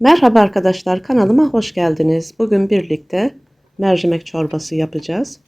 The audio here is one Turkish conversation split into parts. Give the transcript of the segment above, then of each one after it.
Merhaba arkadaşlar kanalıma hoş geldiniz. Bugün birlikte mercimek çorbası yapacağız.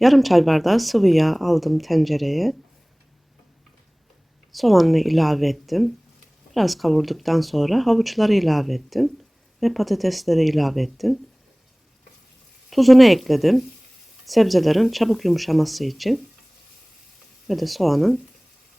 Yarım çay bardağı sıvı yağ aldım tencereye. Soğanını ilave ettim. Biraz kavurduktan sonra havuçları ilave ettim ve patatesleri ilave ettim. Tuzunu ekledim. Sebzelerin çabuk yumuşaması için ve de soğanın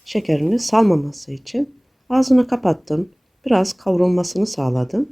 şekerini salmaması için ağzını kapattım. Biraz kavrulmasını sağladım.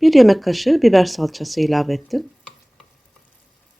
Bir yemek kaşığı biber salçası ilave ettim.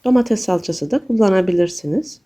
Domates salçası da kullanabilirsiniz.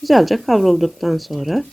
Güzelce kavrulduktan sonra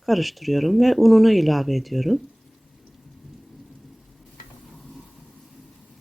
karıştırıyorum ve ununu ilave ediyorum.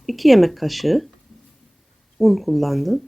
2 yemek kaşığı un kullandım.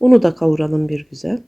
Unu da kavuralım bir güzel.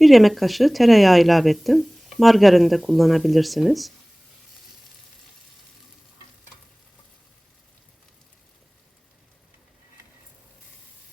Bir yemek kaşığı tereyağı ilave ettim. Margarin de kullanabilirsiniz.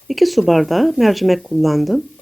İki su bardağı mercimek kullandım.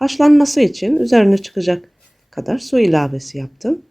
Haşlanması için üzerine çıkacak kadar su ilavesi yaptım.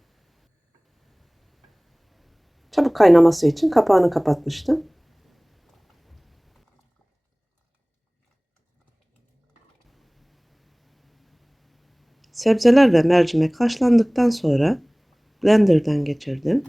Çabuk kaynaması için kapağını kapatmıştım. Sebzeler ve mercimek haşlandıktan sonra blenderdan geçirdim.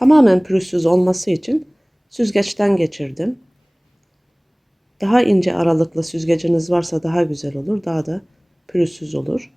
Tamamen pürüzsüz olması için süzgeçten geçirdim. Daha ince aralıklı süzgeciniz varsa daha güzel olur. Daha da pürüzsüz olur.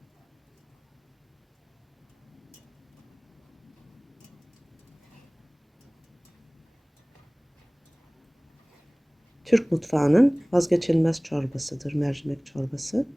Türk mutfağının vazgeçilmez çorbasıdır mercimek çorbası.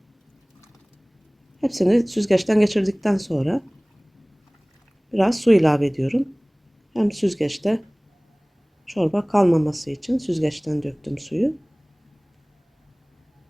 Hepsini süzgeçten geçirdikten sonra biraz su ilave ediyorum. Hem süzgeçte çorba kalmaması için süzgeçten döktüm suyu.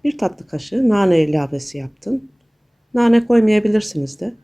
Bir tatlı kaşığı nane ilavesi yaptım. Nane koymayabilirsiniz de.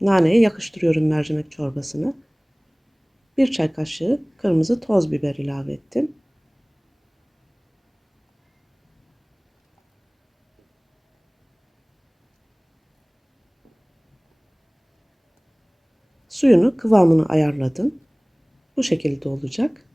Naneyi yakıştırıyorum mercimek çorbasına. Bir çay kaşığı kırmızı toz biber ilave ettim. Suyunu kıvamını ayarladım. Bu şekilde olacak.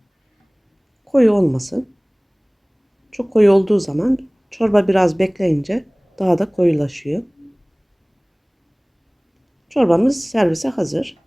Koyu olmasın. Çok koyu olduğu zaman çorba biraz bekleyince daha da koyulaşıyor. Çorbamız servise hazır.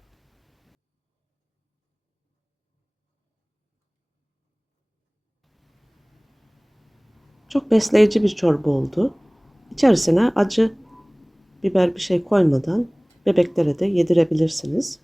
Çok besleyici bir çorba oldu. İçerisine acı biber bir şey koymadan bebeklere de yedirebilirsiniz.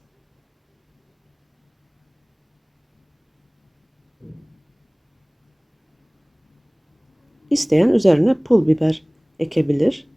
İsteyen üzerine pul biber ekebilir.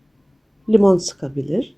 Limon sıkabilir.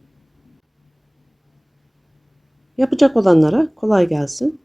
Yapacak olanlara kolay gelsin.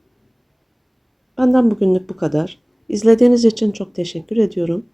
Benden bugünlük bu kadar. İzlediğiniz için çok teşekkür ediyorum.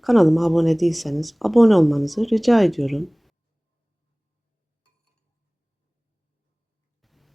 Kanalıma abone değilseniz abone olmanızı rica ediyorum.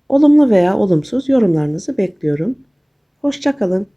Olumlu veya olumsuz yorumlarınızı bekliyorum. Hoşçakalın.